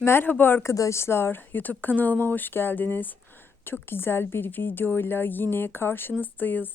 Merhaba arkadaşlar. YouTube kanalıma hoş geldiniz. Çok güzel bir videoyla yine karşınızdayız.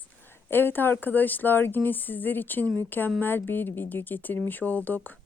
Evet arkadaşlar yine sizler için mükemmel bir video getirmiş olduk.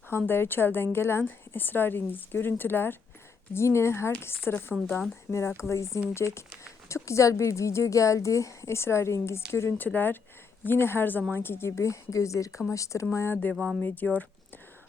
Hande Erçel'den gelen esrarengiz görüntüler yine herkes tarafından merakla izlenecek. Çok güzel bir video geldi. Esrarengiz görüntüler yine her zamanki gibi gözleri kamaştırmaya devam ediyor.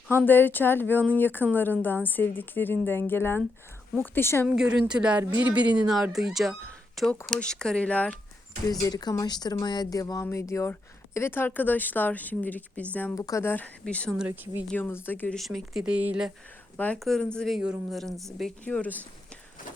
Hande Erçel ve onun yakınlarından, sevdiklerinden gelen muhteşem görüntüler birbirinin ardıyla çok hoş kareler gözleri kamaştırmaya devam ediyor. Evet arkadaşlar şimdilik bizden bu kadar. Bir sonraki videomuzda görüşmek dileğiyle. Like'larınızı ve yorumlarınızı bekliyoruz.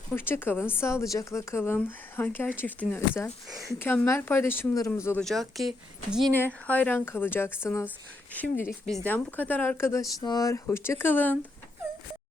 Hoşça kalın, sağlıcakla kalın. Hanker çiftine özel mükemmel paylaşımlarımız olacak ki yine hayran kalacaksınız. Şimdilik bizden bu kadar arkadaşlar. Hoşça kalın.